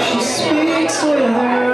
She speaks with her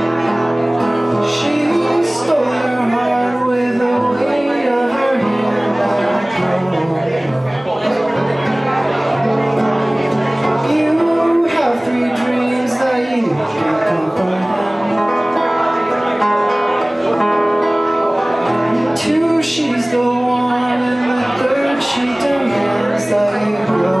two, she's the one, and the third, she demands that you grow.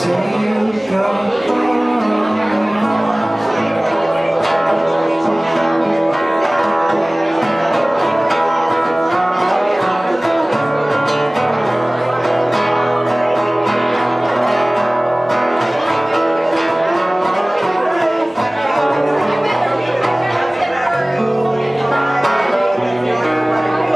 So you go.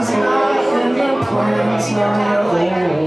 is not in the plans, not in the plans.